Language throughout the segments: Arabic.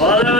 Valeu!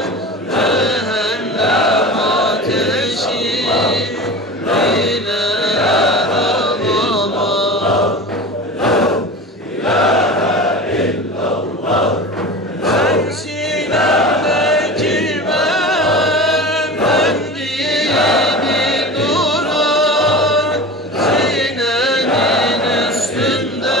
in the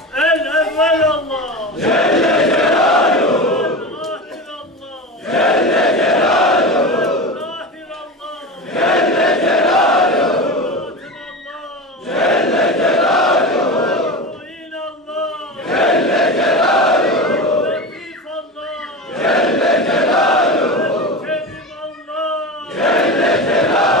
Yeah.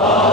Amen.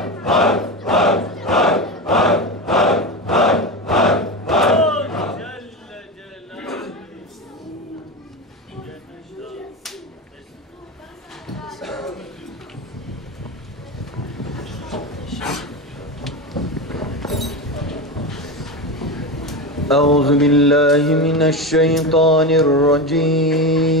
أعوذ بالله من الشيطان الرجيم.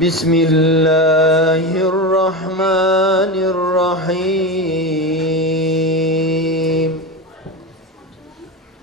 بسم الله الرحمن الرحيم.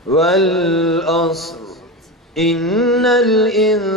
والأصر إن الإنسان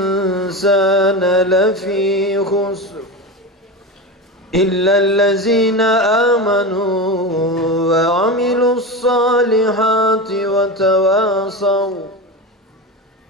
لفي خسر إلا الذين آمنوا وعملوا الصالحات وتواصوا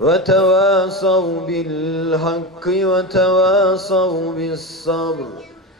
وتواصوا بالحق وتواصوا بالصبر.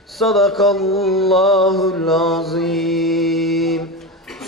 صدق الله العظيم.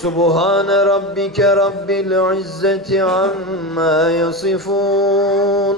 سبحان ربك رب العزة عما يصفون.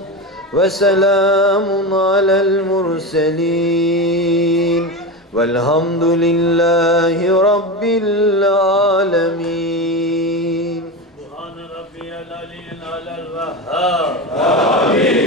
وسلام على المرسلين. والحمد لله رب العالمين. سبحان ربي العلي الأعلى الوهاب. الحمد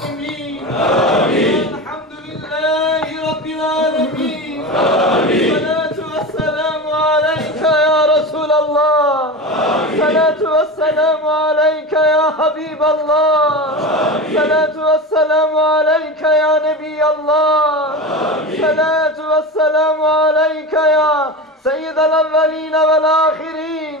vesselamu aleyke ya Habiballah. Amin. Salatu vesselamu aleyke ya Nebiyallah. Amin. Salatu vesselamu aleyke ya سيد الأولين والآخرين.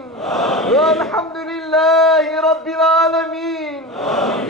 والحمد لله رب العالمين.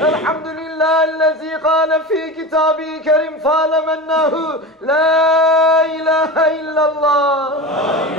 الحمد لله الذي قال في كتابه كريم فاعلم أنه لا إله إلا الله.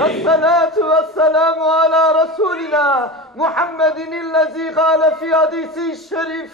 الصلاة والسلام على رسولنا محمد الذي قال في حديثه الشريف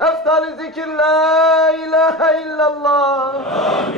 أفضل ذكر لا إله إلا الله.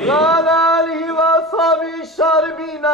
وعلى آله وأصحابه الشاربين.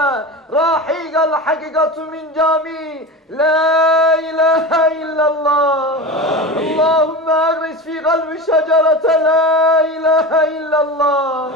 راحيق الحقيقة من جامي. لا إله إلا الله. اللهم أغرس في قلب شجرة. لا إله إلا الله.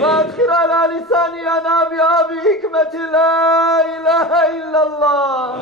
وأدخل على لساني أنا بحكمة لا إله إلا الله.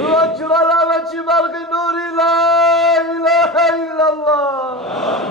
وأجر على وجه برق نور لا إله إلا الله.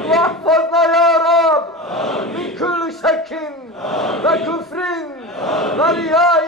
واحفظنا يا رب. من كل شك وكفر ورياء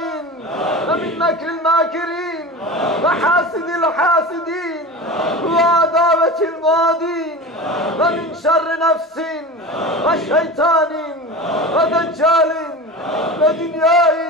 ومن مكر الماكرين وحاسد الحاسدين وعداوة المعادين ومن شر نفس وشيطان ودجال ودنياي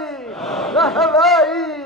وهوائي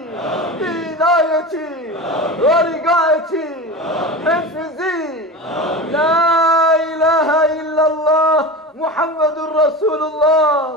بعنايتي ورقايتي حفظي لا illallah Muhammedur Resulullah.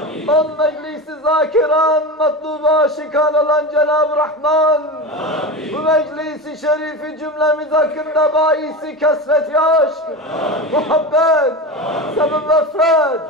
Amin. An meclisi zakiran, matluba aşikan olan Cenab-ı Rahman. Amin. Bu meclisi şerifi cümlemiz hakkında baisi kesret ya aşk, Amin. muhabbet, Amin. sebep nefret,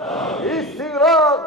istigrak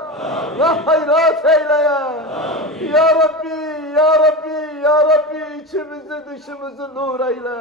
ve hayrat eyle ya. Amin. Ya Rabbi, Ya Rabbi, ya Rabbi içimizi dışımızı nur eyle.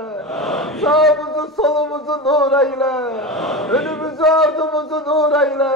Sağımızı solumuzu nur eyle. Önümüzü ardımızı nur eyle.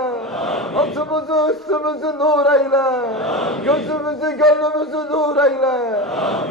Altımızı üstümüzü nur eyle. Gözümüzü gönlümüzü nur eyle.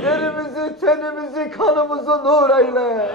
Derimizi, tenimizi, kanımızı nur eyle.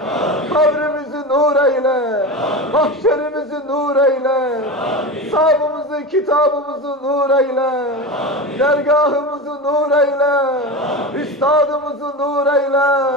Kabrimizi nur eyle. Mahşerimizi nur eyle. Sahabımızı, kitabımızı nur eyle. Dergahımızı nur eyle. Üstadımızı nur eyle.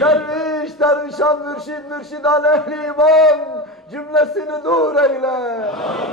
Derviş, dervişan, mürşid, mürşidan, ehli iman cümlesini nur eyle.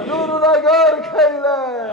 Nuruna gark eyle.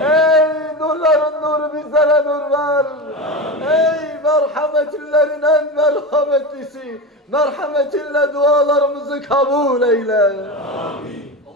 Ey nurların nuru bizlere nur ver. Ey merhametillerin en merhametlisi. Merhametinle dualarımızı kabul eyle.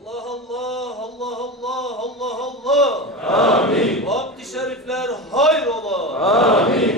Allah Allah, Allah Allah, Allah Allah. Amin. Vakti şerifler hayır ola. Amin.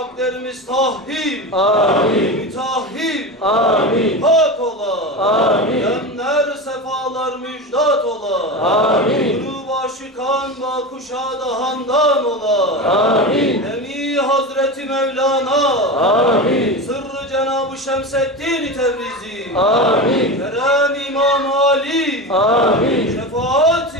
Kalplerimiz tahhir. Amin. Mütahhir. Amin. Pak ola. Amin. Demler sefalar müjdat ola. Amin. Kuru aşıkan ve kuşada handan ola. Amin. Emi Hazreti Mevlana. Amin. Sırrı Cenab-ı Şemseddin Tebrizi. Amin. Kerem İmam Ali. Amin. Şefaati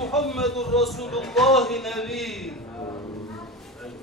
Muhammedur Resulullah Nebi.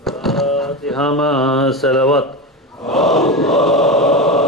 الفاتحة مع سلوات الله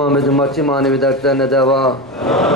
Muhammed'in maddi manevi dertlerine deva,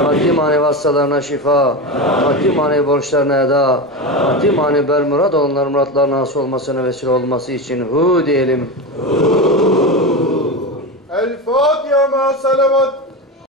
maddi manevi hastalarına şifa, maddi manevi borçlarına eda, maddi manevi bermurad olanların muratlarına hasıl olmasına vesile olması için hu diyelim.